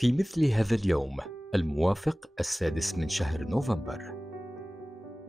في مثل هذا اليوم الموافق السادس من شهر نوفمبر.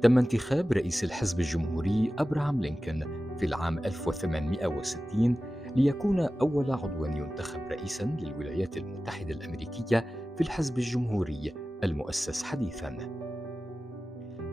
تم انتخاب رئيس الحزب الجمهوري أبراهام لينكولن في العام 1860 ليكون أول عضو ينتخب رئيسا للولايات المتحدة الأمريكية في الحزب الجمهوري المؤسس حديثا.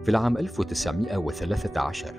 في العام 1913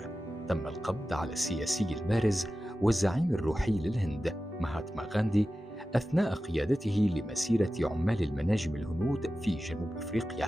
تم القبض على السياسي البارز والزعيم الروحي للهند مهاتما غاندي أثناء قيادته لمسيرة عمال المناجم الهنود في جنوب أفريقيا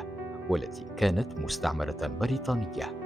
والتي كانت مستعمرة بريطانية.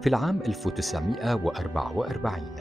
في العام 1944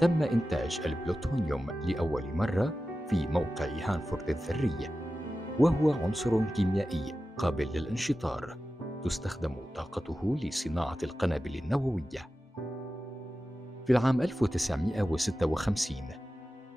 تم إنتاج البلوتونيوم لأول مرة في موقع هانفورد الذري وهو عنصر كيميائي قابل للانشطار تستخدم طاقته لصناعة القنابل النووية. في العام 1956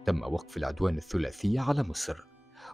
تم وقف العدوان الثلاثي على مصر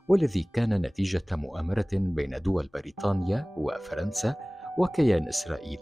والذي كان نتيجة مؤامرة بين دول بريطانيا وفرنسا وكيان إسرائيل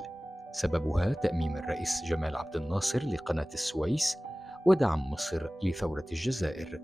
سببها تأميم الرئيس جمال عبد الناصر لقناة السويس ودعم مصر لثورة الجزائر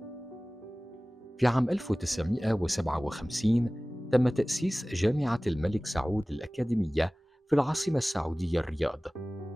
في عام 1957 تم تأسيس جامعة الملك سعود الأكاديمية في العاصمة السعودية الرياض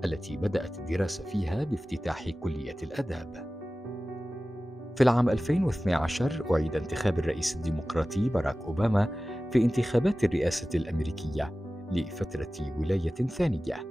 التي بدأت الدراسة فيها بافتتاح كلية الآداب. في العام 2012 أعيد انتخاب الرئيس الديمقراطي باراك أوباما في انتخابات الرئاسة الأمريكية لفترة ولاية ثانية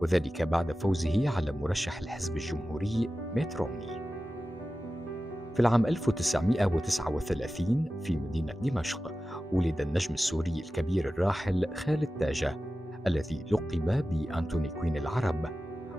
وذلك بعد فوزه على مرشح الحزب الجمهوري ميت رومني. في العام 1939 في مدينة دمشق ولد النجم السوري الكبير الراحل خالد تاجة الذي لقب بأنتوني كوين العرب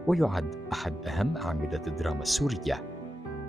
ويعد أحد أهم أعمدة الدراما السورية.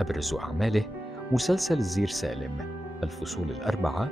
أبرز أعماله مسلسل الزير سالم الفصول الأربعة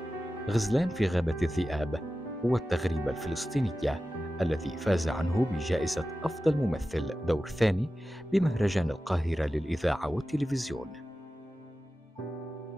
غزلان في غابة الذئاب والتغريبة الفلسطينية الذي فاز عنه بجائزة أفضل ممثل دور ثاني بمهرجان القاهرة للإذاعة والتلفزيون.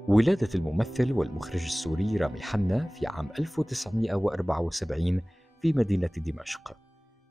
ولادة الممثل والمخرج السوري رامي حنا في عام 1974 في مدينة دمشق.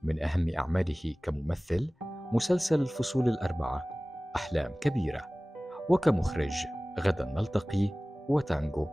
من أهم أعماله كممثل مسلسل الفصول الأربعة أحلام كبيرة، وكمخرج غدا نلتقي وتانجو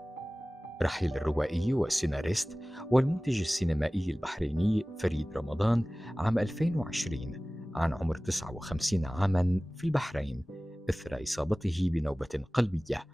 رحيل الروائي والسيناريست والمنتج السينمائي البحريني فريد رمضان عام 2020 عن عمر 59 عاما في البحرين إثر إصابته بنوبة قلبية.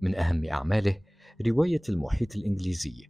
من أهم أعماله رواية المحيط الإنجليزي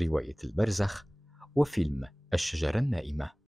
رواية البرزخ وفيلم الشجرة النائمة.